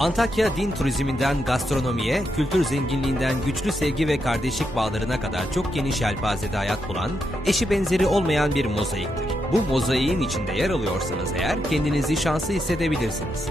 Antakya din turizminden gastronomiye, kültür zenginliğinden güçlü sevgi ve kardeşlik bağlarına kadar çok geniş yelpazede hayat bulan, eşi benzeri olmayan bir mozaiktir. Bu mozaiğin içinde yer alıyorsanız eğer kendinizi şanslı hissedebilirsiniz.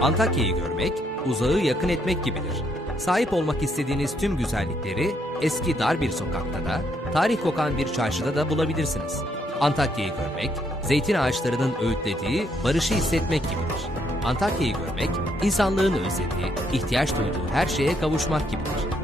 Antakya'yı görmek, uzağı yakın etmek gibidir. Sahip olmak istediğiniz tüm güzellikleri eski dar bir sokakta da, tarih kokan bir çarşıda da bulabilirsiniz. Antakya'yı görmek, zeytin ağaçlarının öğütlediği barışı hissetmek gibidir. Antakya'yı görmek, insanlığın özlediği, ihtiyaç duyduğu her şeye kavuşmak gibidir.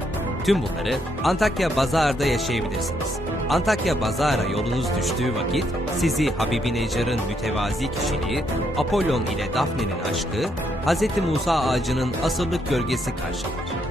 Tüm bunları Antakya Bazar'da yaşayabilirsiniz. Antakya Bazar'a yolunuz düştüğü vakit sizi Habibi Necar'ın mütevazi kişiliği, Apollon ile Dafne'nin aşkı, Hz. Musa ağacının asırlık gölgesi karşılar.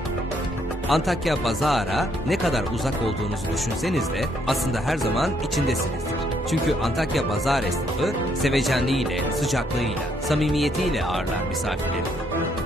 Antakya Bazar'a ne kadar uzak olduğunuzu düşünseniz de aslında her zaman içindesinizdir. Çünkü Antakya Pazar esnafı sevecenliğiyle, sıcaklığıyla, samimiyetiyle ağırlar misafirleri.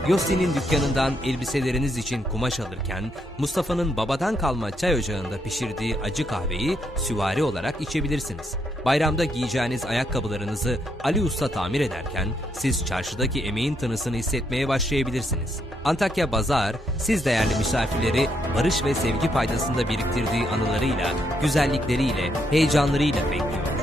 Yossi'nin dükkanından elbiseleriniz için kumaş alırken Mustafa'nın babadan kalma çay ocağında pişirdiği acı kahveyi süvari olarak içebilirsiniz. Bayramda giyeceğiniz ayakkabılarınızı Ali Usta tamir ederken siz çarşıdaki emeğin tınısını hissetmeye başlayabilirsiniz. Antakya Bazar, siz değerli misafirleri barış ve sevgi paydasında biriktirdiği anılarıyla, güzellikleriyle, heyecanlarıyla bekliyor.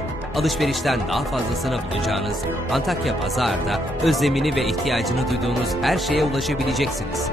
Alışverişten daha fazlasını bulacağınız Antakya Pazar'da özlemini ve ihtiyacını duyduğunuz her şeye ulaşabileceksiniz.